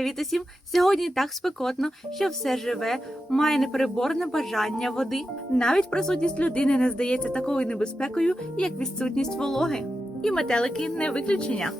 Привіт усім! Сьогодні так спекотно, що все живе має непереборне бажання води. Навіть присутність людини не здається такою небезпекою, як відсутність вологи. І метелики не виключення.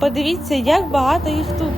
Подивіться, як багато їх тут.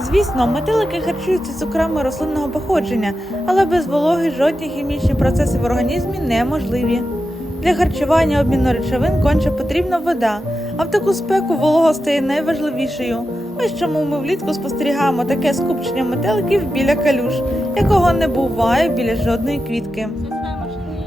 Звісно, метелики харчуються цукрами рослинного походження, але без вологи жодні хімічні процеси в організмі неможливі. Для харчування обміну речовин конче потрібна вода, а в таку спеку волога стає найважливішою. Ось чому ми влітку спостерігаємо таке скупчення метеликів біля калюш, якого не буває біля жодної квітки.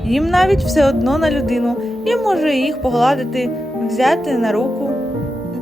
Їм навіть все одно на людину, і може їх погладити, взяти на руку.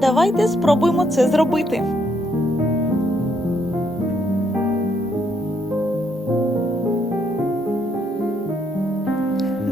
Давайте спробуємо це зробити.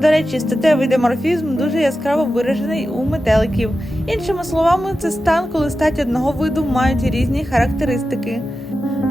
До речі, статевий деморфізм дуже яскраво виражений у метеликів. Іншими словами, це стан, коли статі одного виду мають різні характеристики.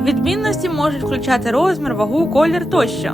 Відмінності можуть включати розмір, вагу, колір тощо.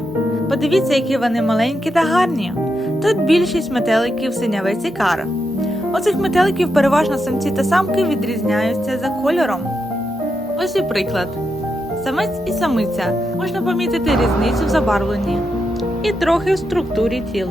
Подивіться, які вони маленькі та гарні. Тут більшість метеликів синявець і кара. Цих метеликів переважно самці та самки відрізняються за кольором. Ось і приклад. Самець і самиця можна помітити різницю в забарвленні і трохи в структурі тіл.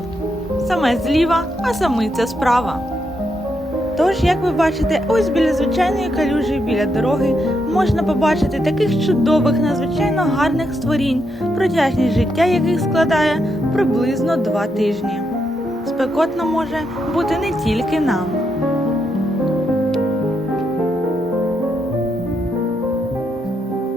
Самець зліва, а самиця справа. Тож, як ви бачите, ось біля звичайної калюжі біля дороги можна побачити таких чудових, надзвичайно гарних створінь, протяжність життя яких складає приблизно два тижні. Спекотно може бути не тільки нам.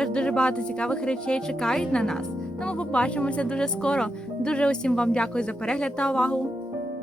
Тож дуже багато цікавих речей чекають на нас. Тому побачимося дуже скоро. Дуже усім вам дякую за перегляд та увагу.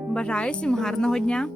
Бажаю всім гарного дня!